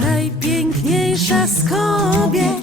Najpiękniejsza z kobiet,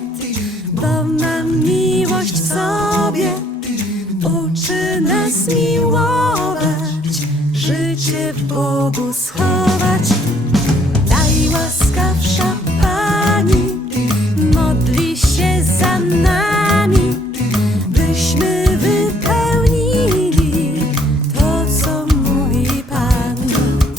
bo ma miłość w sobie. Uczy nas miłować, życie w Bogu schować.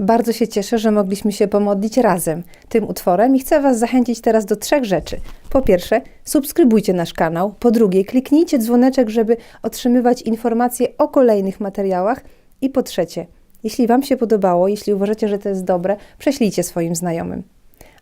Bardzo się cieszę, że mogliśmy się pomodlić razem tym utworem i chcę Was zachęcić teraz do trzech rzeczy. Po pierwsze, subskrybujcie nasz kanał. Po drugie, kliknijcie dzwoneczek, żeby otrzymywać informacje o kolejnych materiałach. I po trzecie, jeśli Wam się podobało, jeśli uważacie, że to jest dobre, prześlijcie swoim znajomym.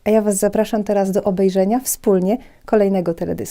A ja Was zapraszam teraz do obejrzenia wspólnie kolejnego teledysku.